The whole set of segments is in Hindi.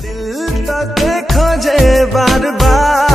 दिल तो देखो जे बार बार।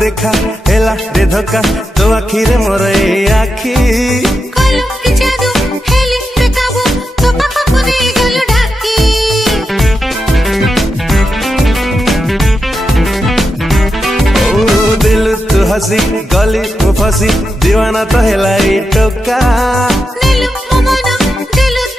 देखा हेला रे धोखा तो आखी। मोर ए आखी कलो तो दिल तू गली मु फंसी दीवाना तो हेलाई टोका। नीलू मोमना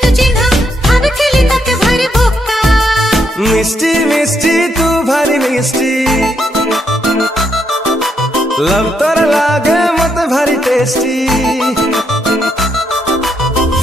तू चिन्हा खेली भारी भोका। मिष्टी मिष्टी तू मिष्टी। लव तोर लागे, मत भारी टेस्टी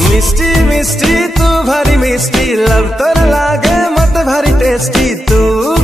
मिस्टी मिस्टी तू भारी मिस्टी लव तोर लागे, मत भारी टेस्टी तू।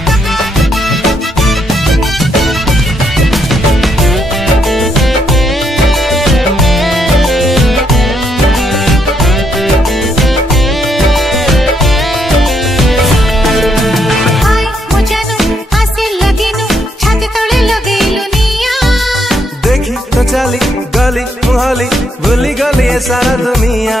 गली मोहाली भूली गली है सारा दुनिया।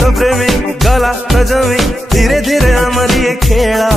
तो प्रेमी गला तो जमी धीरे धीरे हमारी खेला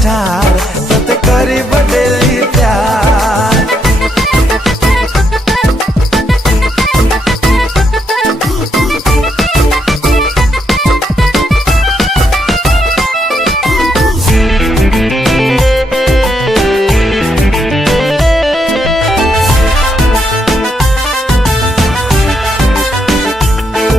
time.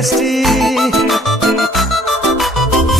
टेस्टी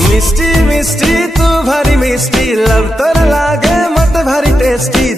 मिस्टी मिस्टी तू भारी मिस्टी। लव तोर लागे मत भारी टेस्टी